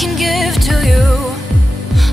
can give to you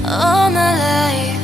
all my life.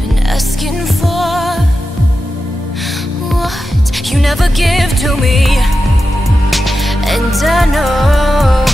Been asking for what you never give to me, and I know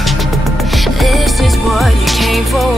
this is what you came for.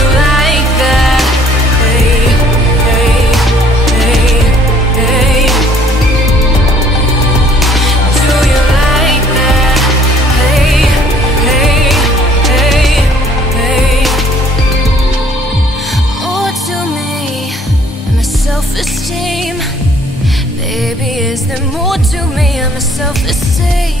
Is there more to me Am my self-esteem?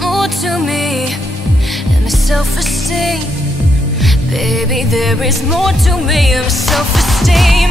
More to me Am my self-esteem. Baby, there is more to me and my self-esteem.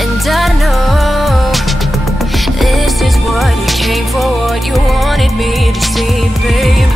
And I know this is what you came for, what you wanted me to see, babe.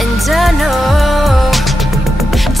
And I know,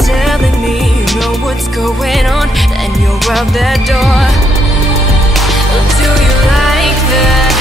telling me you know what's going on, and you're out that door. Trying, if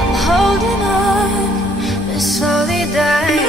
I'm holding on to solid ground.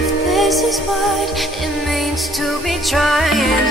If this is right, it means to be trying.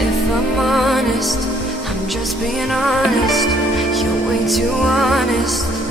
And for honest, I'm just being honest. Way too honest.